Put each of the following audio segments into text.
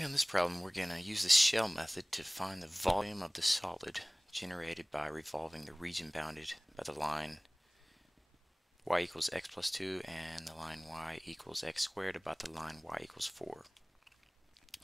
Okay, on this problem we're going to use the shell method to find the volume of the solid generated by revolving the region bounded by the line y equals x plus 2 and the line y equals x squared about the line y equals 4.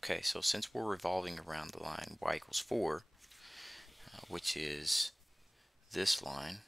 Okay, so since we're revolving around the line y equals 4, uh, which is this line,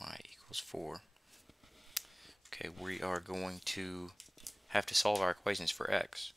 y equals 4, okay, we are going to have to solve our equations for x.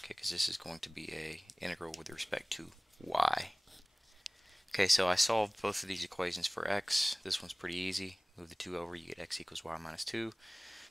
Okay, because this is going to be a integral with respect to y. Okay, so I solved both of these equations for x. This one's pretty easy. Move the 2 over, you get x equals y minus 2.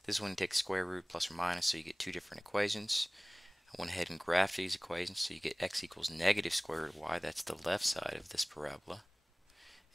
This one takes square root plus or minus, so you get two different equations. I went ahead and graphed these equations, so you get x equals negative square root of y, that's the left side of this parabola.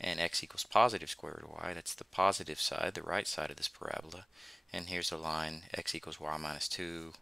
And x equals positive square root of y, that's the positive side, the right side of this parabola. And here's a line x equals y minus 2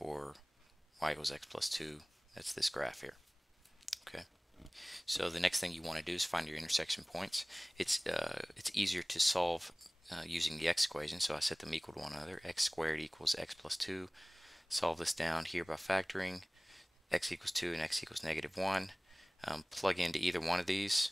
or y equals x plus 2 that's this graph here. Okay? So the next thing you want to do is find your intersection points. It's uh, it's easier to solve uh, using the x equation so I set them equal to one another. x squared equals x plus 2 solve this down here by factoring x equals 2 and x equals negative 1 um, plug into either one of these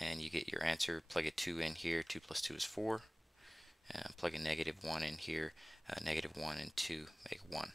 and you get your answer plug a 2 in here 2 plus 2 is 4 uh, plug a negative 1 in here, uh, negative 1 and 2 make 1.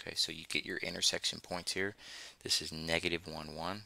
Okay, so you get your intersection points here. This is negative 1, 1,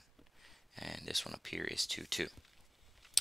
and this one up here is 2, 2.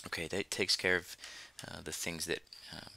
Okay, that takes care of uh, the things that um,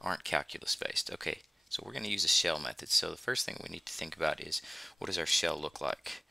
aren't calculus based. Okay, so we're going to use a shell method. So the first thing we need to think about is what does our shell look like?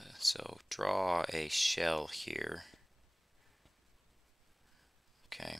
Uh, so draw a shell here. Okay.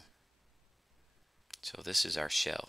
So this is our shell.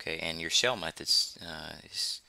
Okay, and your shell method uh, is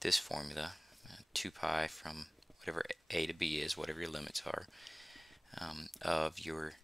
this formula, uh, 2 pi from whatever a to b is, whatever your limits are, um, of your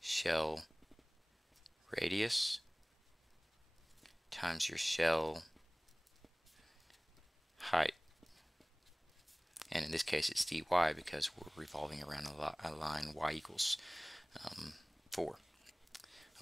shell radius times your shell height. And in this case it's dy because we're revolving around a, a line y equals um, 4.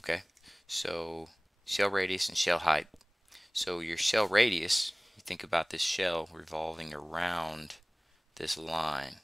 Okay, so shell radius and shell height. So your shell radius, you think about this shell revolving around this line.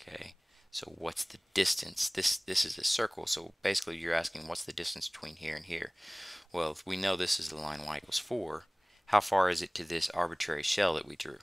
Okay, so what's the distance? This this is a circle, so basically you're asking what's the distance between here and here. Well, if we know this is the line y equals 4, how far is it to this arbitrary shell that we drew?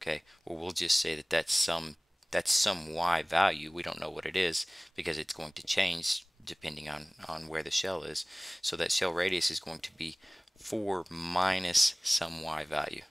Okay, well we'll just say that that's some that's some y value. We don't know what it is because it's going to change depending on, on where the shell is. So that shell radius is going to be 4 minus some y value.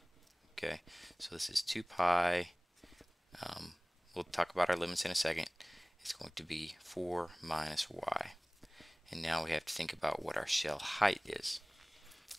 Okay, so this is 2 pi. Um, we'll talk about our limits in a second. It's going to be 4 minus y. And now we have to think about what our shell height is.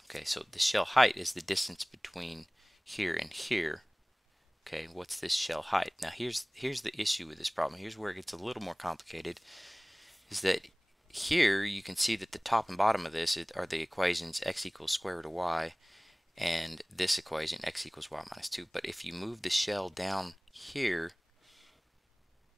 Okay, so the shell height is the distance between here and here. Okay, what's this shell height? Now here's here's the issue with this problem. Here's where it gets a little more complicated. Is that here you can see that the top and bottom of this are the equations x equals square root of y and this equation x equals y minus 2 but if you move the shell down here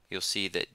you'll see that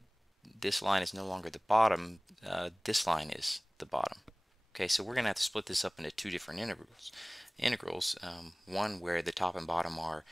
this line is no longer the bottom uh, this line is the bottom. Okay so we're gonna have to split this up into two different integrals integrals um, one where the top and bottom are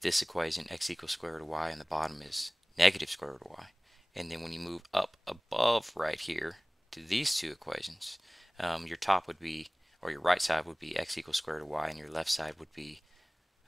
this equation x equals square root of y and the bottom is negative square root of y. And then when you move up above right here to these two equations, um, your top would be, or your right side would be x equals square root of y, and your left side would be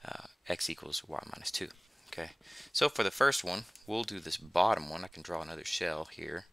uh, x equals y minus 2. Okay, so for the first one, we'll do this bottom one. I can draw another shell here.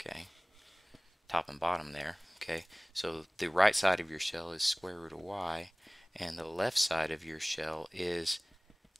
Okay, top and bottom there. Okay, so the right side of your shell is square root of y, and the left side of your shell is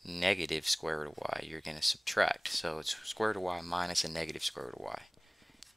negative square root of y. You're going to subtract. So it's square root of y minus a negative square root of y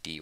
dy.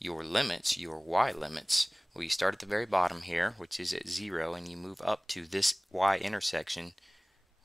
Your limits, your y limits, well you start at the very bottom here, which is at 0, and you move up to this y intersection,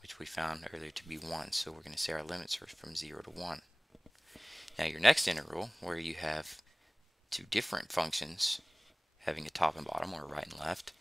which we found earlier to be 1. So we're going to say our limits are from 0 to 1. Now your next integral, where you have two different functions having a top and bottom, or right and left,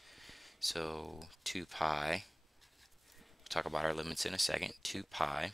so 2 pi, we'll talk about our limits in a second, 2 pi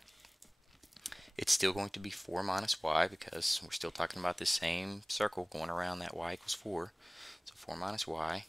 it's still going to be 4 minus y because we're still talking about the same circle going around that y equals 4. So 4 minus y.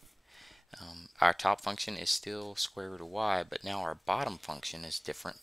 Um, our top function is still square root of y, but now our bottom function is different.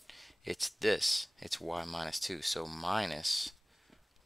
It's this. It's y minus 2. So minus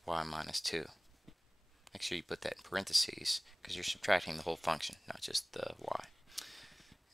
y minus 2. Make sure you put that in parentheses because you're subtracting the whole function, not just the y.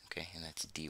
Okay, and that's dy.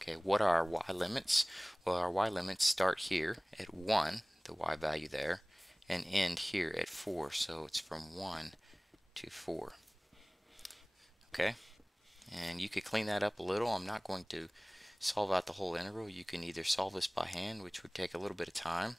Okay, what are our y limits? Well, our y limits start here at 1, the y value there, and end here at 4. So it's from 1 to 4. Okay, and you could clean that up a little. I'm not going to solve out the whole integral. You can either solve this by hand, which would take a little bit of time,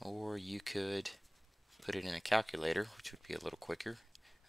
or you could put it in a calculator, which would be a little quicker.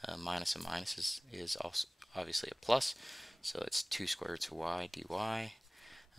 Uh, minus a minus is, is also obviously a plus, so it's 2 square roots of y dy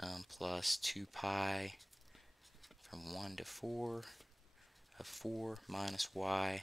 um, plus 2 pi from 1 to 4 of 4 minus y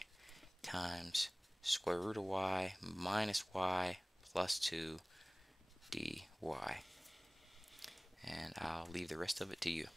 times square root of y minus y plus 2 dy. And I'll leave the rest of it to you.